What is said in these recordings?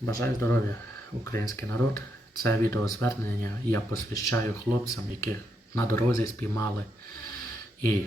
Бажаю здоров'я, український народ. Це відеозвернення я посвящаю хлопцям, яких на дорозі спіймали і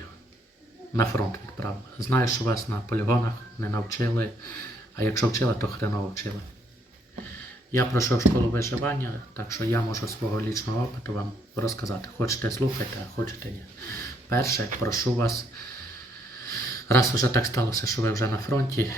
на фронт відправили. Знаю, що вас на полігонах не навчили, а якщо вчили, то хреново вчили. Я пройшов школу виживання, так що я можу свого лічного опиту вам розказати. Хочете слухайте, а хочете ні. Перше, прошу вас, раз вже так сталося, що ви вже на фронті,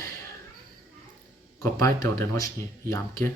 Копайте одиночні ямки.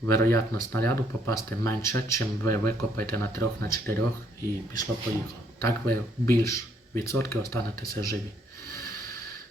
Вероятно, снаряду попасти менше, чим ви викопаєте на трьох, на чотирьох і пішло поїхало. Так ви більш відсотків останетеся живі.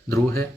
Друге,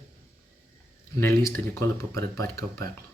не лізьте ніколи поперед батька в пекло.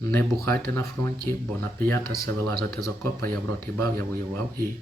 Не бухайте на фронті, бо нап'єтеся, вилазите з окопа, я в рот їбав, я воював і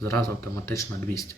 зразу автоматично 200.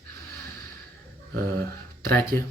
Е, третє,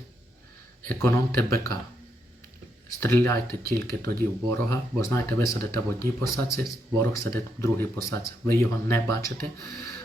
економте БК. Стріляйте тільки тоді в ворога, бо знаєте, ви сидите в одній посадці, ворог сидить в другій посадці. Ви його не бачите,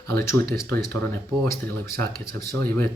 але чуєте з тої сторони постріли, всяке це все, і ви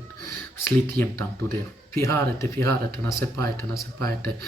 вслід їм там туди фігарите, фігарите, насипаєте, насипаєте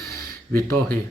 відтоги,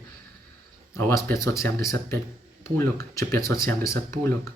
а у вас 575 пульок чи 570 пульок,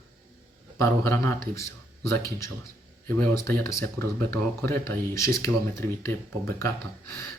пару гранат і все, закінчилось. І ви остаєтеся як у розбитого корита і 6 кілометрів йти по БК там,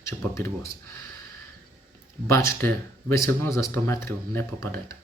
чи по підвоз. Бачите, ви все одно за 100 метрів не попадете.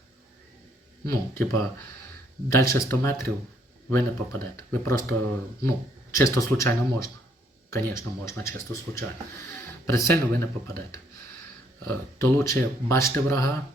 Ну, типа, далі 100 метрів ви не попадете. Ви просто, ну, чисто случайно можна. Звісно, можна чисто случайно. Прицельно ви не попадете. Е, То лучше бачите врага,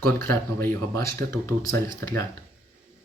конкретно ви його бачите, то в ту цель стріляйте.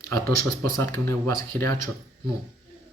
А то, що з посадки вони у вас хірячать, ну,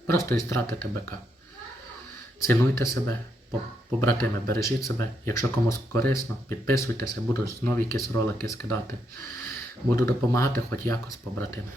просто стратите БК. Цінуйте себе, побратими, бережіть себе. Якщо комусь корисно, підписуйтеся, буду знову якісь ролики скидати. Буду допомагати хоч якось, побратими.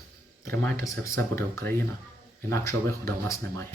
Тримайтеся, все буде Україна. Інакшого виходу в нас немає.